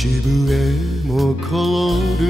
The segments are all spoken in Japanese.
渋谷も凍る。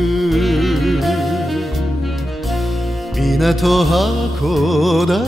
港函館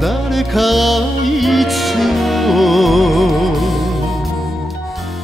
誰かいつも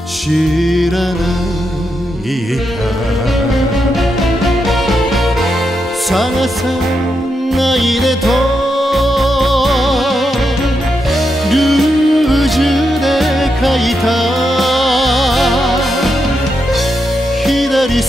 知らないか。探さないでと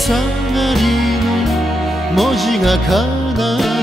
下がりの文字が悲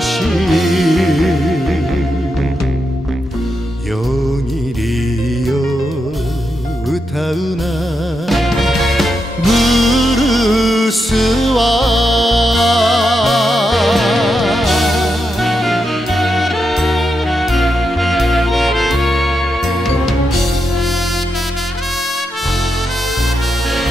しい。夜霧を歌うな。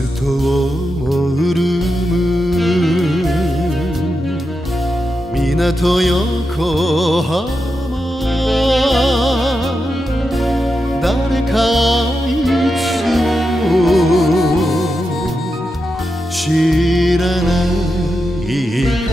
ス灯も潤む港横浜。誰かいつも知らない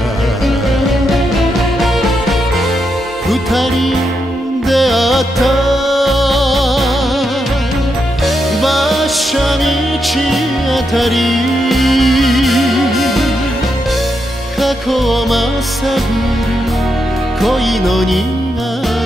過去をまさぐる恋の苦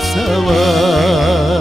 さは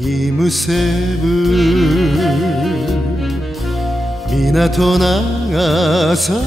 にむせぶ。港長崎。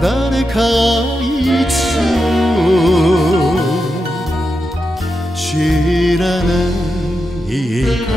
誰かいつも知らないか。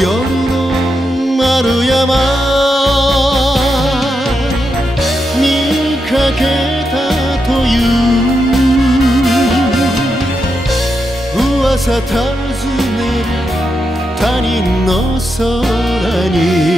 夜の丸山。噂尋ねる他人の空に